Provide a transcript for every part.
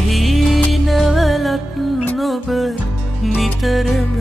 මගෙහිනවලත් නොබ නිතරම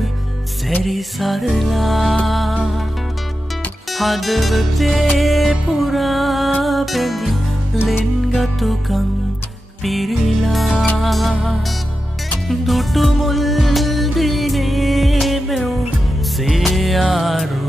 සැරිසරලා හදවතේ පුරා පැඳි ලෙන්ගතුකම් පිරිලා. දුටුමුල්දිනේ මෙව් සේයාරූචායා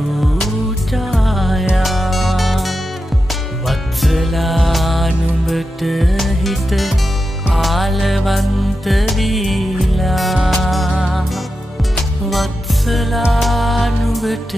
වත්සලානුඹට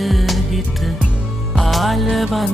හිත ආලවන්තවීලා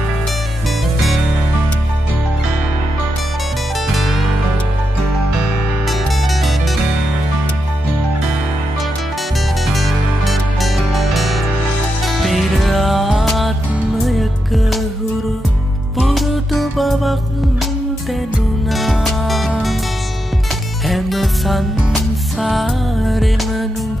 හැම සංසාරෙම නුඹ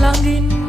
ළඟින්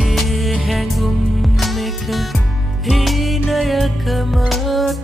මම මගේ හැඟුම් එක හීනයකම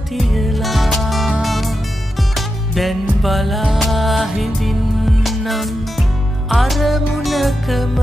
තියලා. දැන් බලාහිඳින්නම් අරමුණකම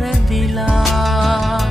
රැදිලා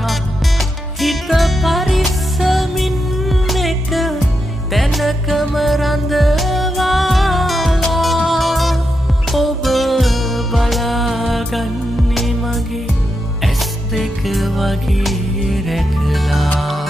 වගේ රැකලා.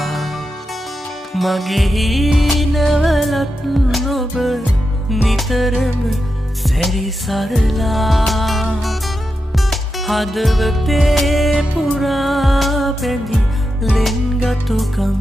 මගේ හීනවලත් නොබ නිතරම සැරිසරලා හදවතේ පුරා පැඳි ලෙන්ගතුකම්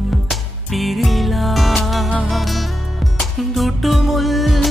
පිරිලා දුටුමුල්දිනේ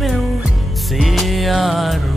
මැව් සේයාරූචායා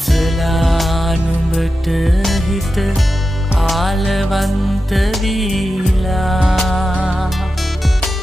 වත්සලානුඹට හිත ආලවන්තවීලා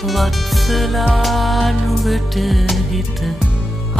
වත්සලානුඹට හිත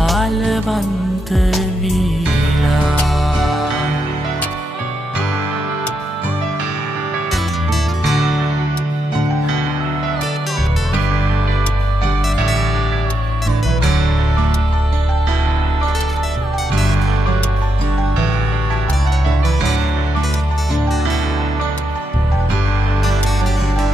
ආලවන්තවීලා